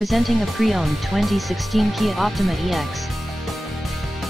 Presenting a pre-owned 2016 Kia Optima EX.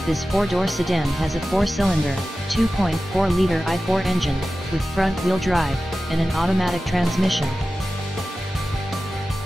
This four-door sedan has a four-cylinder, 2.4-liter i4 engine, with front-wheel drive, and an automatic transmission.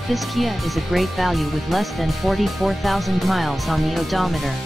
This Kia is a great value with less than 44,000 miles on the odometer.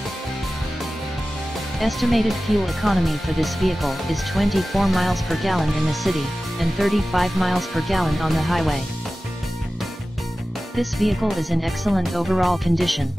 Estimated fuel economy for this vehicle is 24 miles per gallon in the city, and 35 miles per gallon on the highway. This vehicle is in excellent overall condition.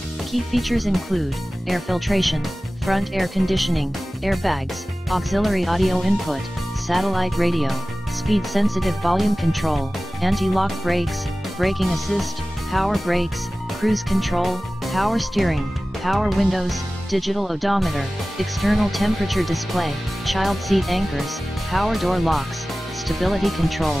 Key features include, air filtration, front air conditioning, airbags, auxiliary audio input, satellite radio, speed-sensitive volume control, anti-lock brakes, braking assist, power brakes, cruise control, power steering, power windows, digital odometer, external temperature display, child seat anchors, power door locks, stability control,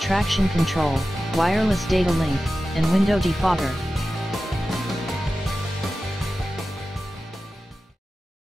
traction control, wireless data link, and window defogger.